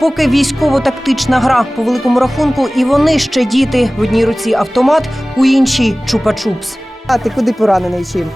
поки військово-тактична гра. По великому рахунку, і вони ще діти. В одній руці автомат, у іншій чупа-чупс. А ти куди поранений чим?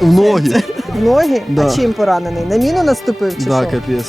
В ноги. В ноги? Да. А чим поранений? На міну наступив чи Да, що? капец.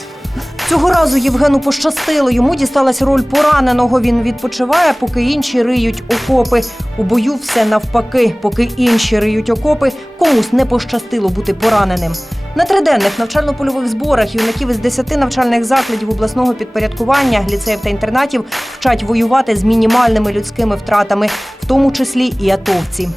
Цього разу Євгену пощастило. Йому дісталась роль пораненого. Він відпочиває, поки інші риють окопи. У бою все навпаки. Поки інші риють окопи, комусь не пощастило бути пораненим. На триденних навчально-польових зборах юнаків із 10 навчальних закладів обласного підпорядкування, ліцеїв та інтернатів вчать воювати з мінімальними людськими втратами, в тому числі і атовці.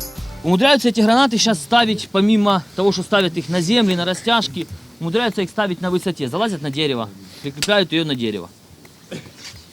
Умудряются эти гранаты сейчас ставить, помимо того, что ставят их на земли, на растяжки, умудряются их ставить на высоте. Залазят на дерево, прикрепляют ее на дерево.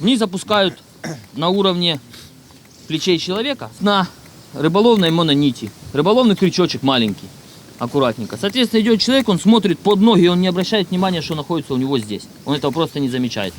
Вниз запускают на уровне плечей человека на рыболовной мононити. Рыболовный крючочек маленький, аккуратненько. Соответственно, идет человек, он смотрит под ноги, он не обращает внимания, что находится у него здесь. Он этого просто не замечает.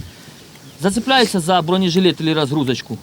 Зацепляется за бронежилет или разгрузочку.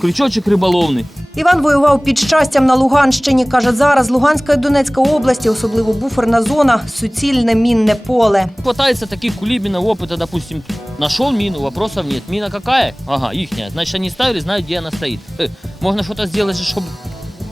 Крючочек рыболовный. Іван воював під щастям на Луганщині. Каже, зараз Луганська і Донецька області, особливо буферна зона, суцільне мінне поле. Хватается таких кулибинов опыта, допустим, нашел мину, вопросов нет. Мина какая? Ага, ихняя. Значит, они ставили, знают, где она стоит. Э, можно что-то сделать, же, чтобы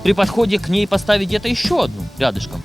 при подходе к ней поставить где-то еще одну рядышком.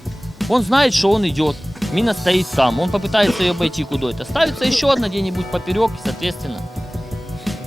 Он знает, что он идет. Мина стоит там. Он попытается ее обойти куда-то. Ставится еще одна где-нибудь поперек, соответственно.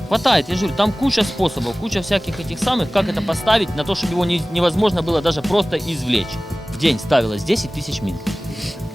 Хватает, я же говорю, там куча способов, куча всяких этих самых, как это поставить, на то, чтобы его не- невозможно было даже просто извлечь. В день ставилось 10 тысяч мин.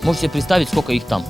Можете себе представить, сколько их там.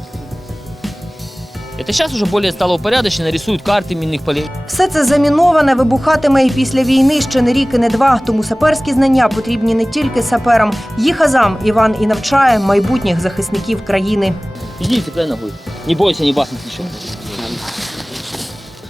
Это сейчас уже более стало упорядочено, рисуют карты минных полей. Все це заміноване вибухатиме і після війни ще не рік і не два. Тому саперські знання потрібні не тільки саперам. Їх азам Іван і навчає майбутніх захисників країни. Иди цепляй ногой. Не бойся, не бахнет ничего.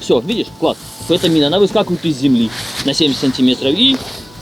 Все, видишь, класс. Эта мина, она выскакивает из земли на 70 сантиметров и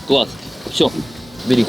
класс. Все, бери.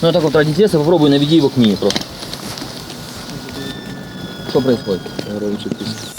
Ну вот так вот ради интереса попробуй наведи его к мине просто. Что происходит?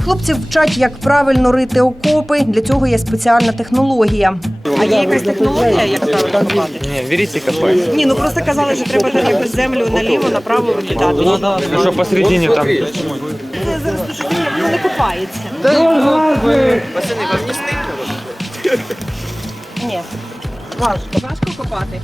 Хлопців вчать, як правильно рити окопи. Для цього є спеціальна технологія. А є якась технологія, як правильно копати? Ні, беріть і копайте. Ні, ну просто казали, що треба там якусь землю наліво, направо викидати. Ну що посередині там. Це зараз дуже воно не копається. Ні. Важко. Важко копати.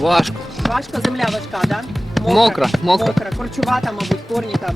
Важко. Важко земля важка, так? Да? Мокра, мокра. Мокра, корчувата, мабуть, корні там.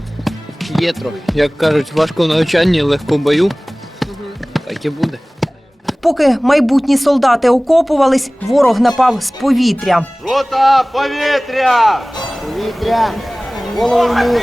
Є трохи. Як кажуть, важко в навчанні, легко в бою. Так і буде. Поки майбутні солдати окопувались, ворог напав з повітря. Рота повітря! Повітря! Голову вниз!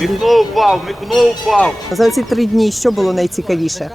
Вікно впав, вікно впав. За ці три дні що було найцікавіше?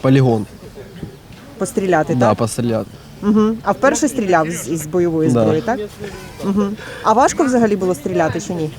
Полігон. Постріляти, Да, так? постріляти. Угу. А вперше стріляв з, із бойової Да. зброї, так? Угу. А важко взагалі було стріляти чи ні?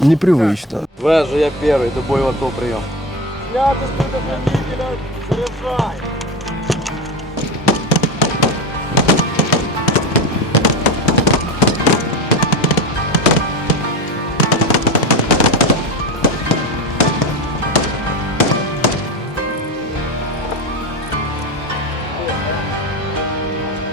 Непривично. же я перший, до бою готов прийом.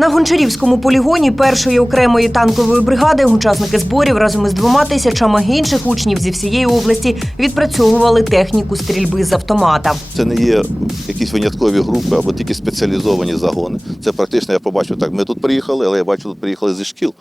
На Гончарівському полігоні першої окремої танкової бригади учасники зборів разом із двома тисячами інших учнів зі всієї області відпрацьовували техніку стрільби з автомата. Це не є якісь виняткові групи або тільки спеціалізовані загони. Це практично я побачив так. Ми тут приїхали, але я бачу, тут приїхали зі шкіл.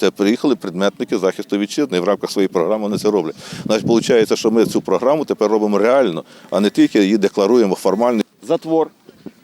Це приїхали предметники захисту вітчизни, і в рамках своєї програми вони це роблять. Значить, виходить, що ми цю програму тепер робимо реально, а не тільки її декларуємо формально. Затвор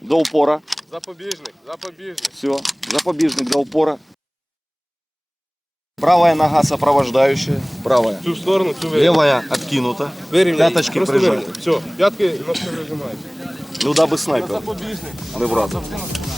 до упора. Запобіжник, запобіжник. Все, запобіжник до упора. Правая нога сопровождающая. Правая. Цю сторону, цю Левая откинута. вирівняйте. П'яточки Просто вирівняйте. Все, п'ятки ножки вижимають. Ну, даби снайпер. Не вразив.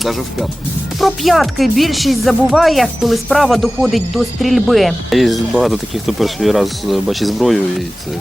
Даже в п'ятку. Про п'ятки більшість забуває, коли справа доходить до стрільби. Є багато таких, хто перший раз бачить зброю, і це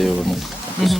його ну, якось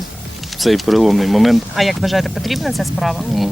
цей переломний момент А як вважаєте, потрібна ця справа? м,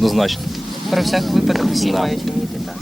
однозначно. Про всяк випадок всі Да. мають вміти, так.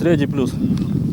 Третій плюс.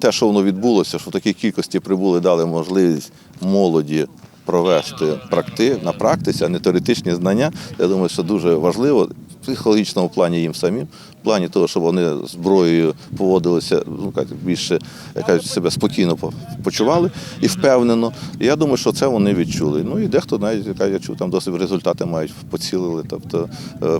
те, що воно відбулося, що в такій кількості прибули, дали можливість молоді провести практи на практиці, а не теоретичні знання. Я думаю, що дуже важливо психологічному плані їм самим, в плані того, щоб вони зброєю поводилися ну, як більше як кажуть, себе спокійно почували і впевнено. І я думаю, що це вони відчули. Ну і дехто навіть яка я чув, там досить результати мають поцілили. Тобто е,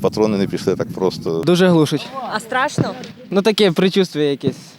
патрони не пішли так просто. Дуже глушить. А страшно? Ну таке предчувствие якесь.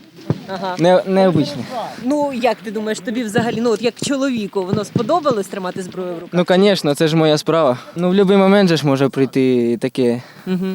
Ага. Не, необичне. Ну як ти думаєш, тобі взагалі, ну от як чоловіку, воно сподобалось тримати зброю в руках? Ну, звісно, це ж моя справа. Ну, в будь-який момент же ж може прийти таке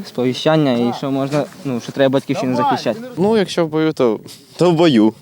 сповіщання, і що можна, ну, що треба батьківщину захищати. Ну, якщо в бою, то, то в бою.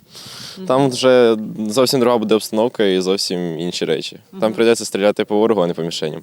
Там вже зовсім друга буде обстановка і зовсім інші речі. Там прийдеться стріляти по ворогу, а не по мішеням.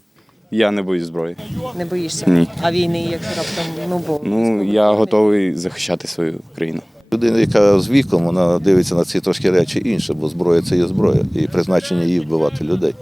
Я не боюсь зброї. Не боїшся? Ні. А війни, якщо раптом, ну бо Ну, я готовий захищати свою країну. Людина, яка з віком, вона дивиться на ці трошки речі інше, бо зброя це є зброя, і призначення її вбивати людей.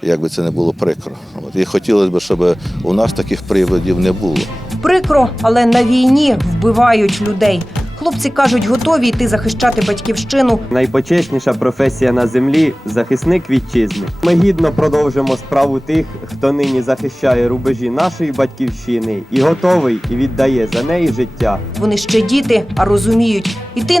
Як би це не було прикро. От. І хотілося б, щоб у нас таких приводів не було. Прикро, але на війні вбивають людей. Хлопці кажуть, готові йти захищати батьківщину. Найпочесніша професія на землі захисник вітчизни. Ми гідно продовжимо справу тих, хто нині захищає рубежі нашої батьківщини і готовий і віддає за неї життя. Вони ще діти, а розуміють, іти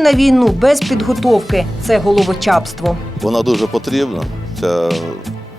на війну без підготовки це головочапство. Вона дуже потрібна, ця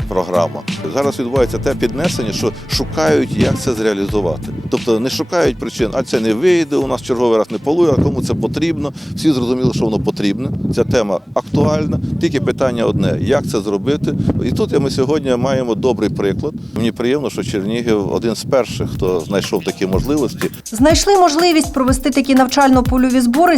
програма. Зараз відбувається те піднесення, що шукають, як це зреалізувати. Тобто не шукають причин, а це не вийде, у нас черговий раз не полує, а кому це потрібно. Всі зрозуміли, що воно потрібне. Ця тема актуальна. Тільки питання одне: як це зробити? І тут ми сьогодні маємо добрий приклад. Мені приємно, що Чернігів один з перших, хто знайшов такі можливості. Знайшли можливість провести такі навчально-польові збори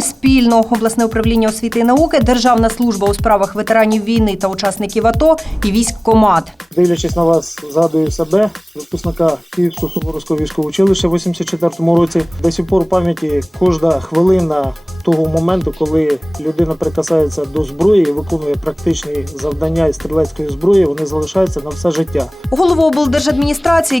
спільно. Обласне управління освіти і науки, Державна служба у справах ветеранів війни та учасників АТО і військкомат. Дивлячись на вас, згадую себе, випускника Київського Суворовського військового училища в 84-му році. До сих пор в пам'яті кожна хвилина того моменту, коли людина прикасається до зброї і виконує практичні завдання із стрілецької зброї, вони залишаються на все життя. Голову облдержадміністрації,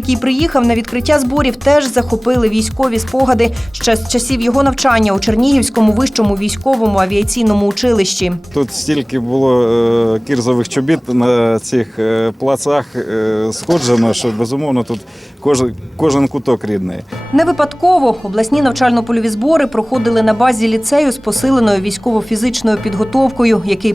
який приїхав на відкриття зборів, теж захопили військові спогади ще з часів його навчання у Чернігівському вищому військовому авіаційному училищі. Тут стільки було е, кірзових чобіт на цих е, плацах е, сходжено, що безумовно тут кожен, кожен куток рідний. Не випадково обласні навчально-польові збори проходили на базі ліцею з посиленою військово-фізичною підготовкою, який,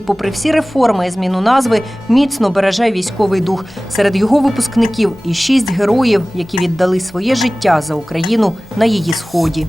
попри всі реформи і зміну назви, міцно береже військовий дух. Серед його випускників і шість героїв, які віддали своє життя за Україну на її сході.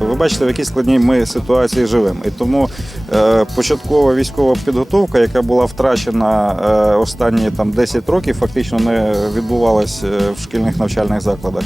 Ви бачите, в якій складній ми ситуації живемо. І тому е, початкова військова підготовка, яка була втрачена е, останні там 10 років, фактично не відбувалась е, в шкільних навчальних закладах,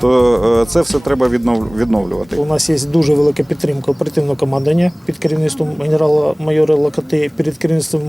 то це все треба віднов- відновлювати. У нас є дуже велика підтримка оперативного командування під керівництвом генерала-майора Локоти, під керівництвом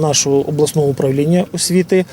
нашого обласного управління освіти.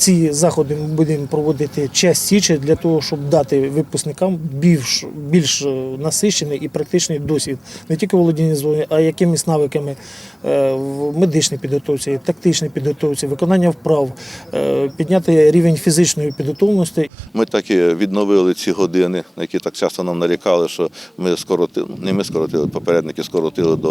Ці заходи ми будемо проводити частіше для того, щоб дати випускникам більш, більш насичений і практичний досвід. Не тільки володіння зброєю, а якимись навиками е, в медичній підготовці, тактичній підготовці, виконання вправ, е, підняти рівень фізичної підготовленості. Ми так і відновили ці години, на які так часто нам нарікали, що ми скоротили, не ми скоротили, попередники скоротили до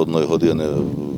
одної години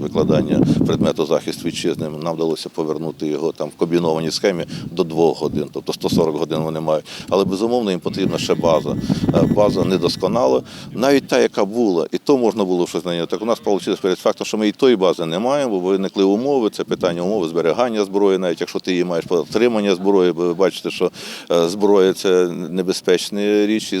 викладання предмету захист вітчизни. Нам вдалося повернути його там в комбінованій схемі до двох годин, тобто 140 годин вони мають. Але безумовно їм потрібна ще база. Е, База недосконала, навіть та, яка була, і то можна було щось на ній. Так у нас вийшло перед фактом, що ми і тої бази не маємо, бо виникли умови. Це питання умови зберігання зброї, навіть якщо ти її маєш отримання зброї, бо ви бачите, що е, зброя це небезпечна річ, і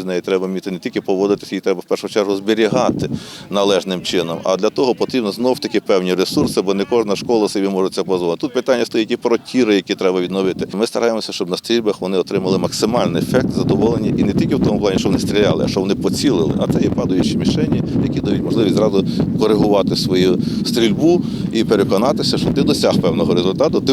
з нею треба вміти не тільки поводитися, її треба в першу чергу зберігати належним чином. А для того потрібно знов таки певні ресурси, бо не кожна школа собі може це дозволити. Тут питання стоїть і про тіри, які треба відновити. Ми стараємося, щоб на стрільбах вони отримали максимальний ефект, задоволення, і не тільки в тому плані, що вони стріляли, а що вони поцілили. А це є падаючі мішені, які дають можливість зразу коригувати свою стрільбу і переконатися, що ти досяг певного результату, ти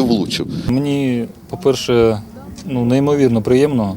влучив. Мені, по-перше, ну, неймовірно приємно,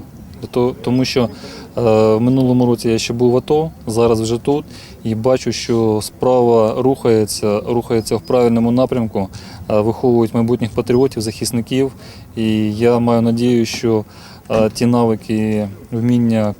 тому що в минулому році я ще був в АТО, зараз вже тут, і бачу, що справа рухається, рухається в правильному напрямку, е, виховують майбутніх патріотів, захисників. І я маю надію, що е, ті навики, вміння,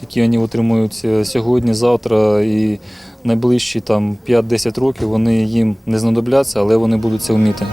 які вони отримують е, сьогодні, завтра і найближчі там 5-10 років вони їм не знадобляться, але вони будуть це вміти.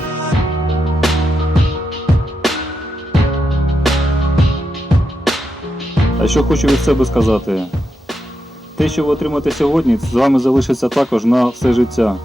А що хочу від себе сказати? Те, що ви отримаєте сьогодні, з вами залишиться також на все життя.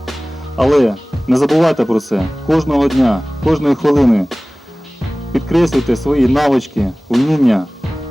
Але не забувайте про це кожного дня, кожної хвилини. Підкреслюйте свої навички, вміння,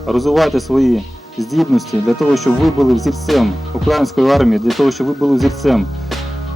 розвивайте свої здібності для того, щоб ви були взірцем української армії, для того, щоб ви були взірцем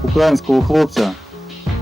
українського хлопця,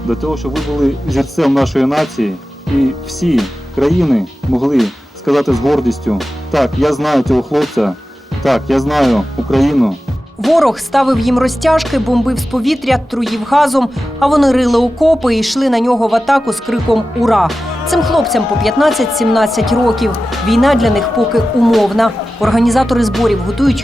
для того, щоб ви були взірцем нашої нації і всі країни могли сказати з гордістю: так, я знаю цього хлопця, так, я знаю Україну. Ворог ставив їм розтяжки, бомбив з повітря, труїв газом, а вони рили окопи і йшли на нього в атаку з криком Ура! Цим хлопцям по 15-17 років. Війна для них поки умовна. Організатори зборів готують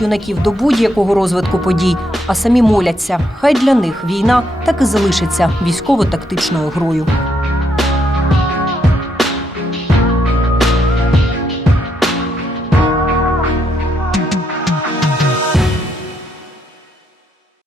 юнаків до будь-якого розвитку подій, а самі моляться. Хай для них війна так і залишиться військово-тактичною грою.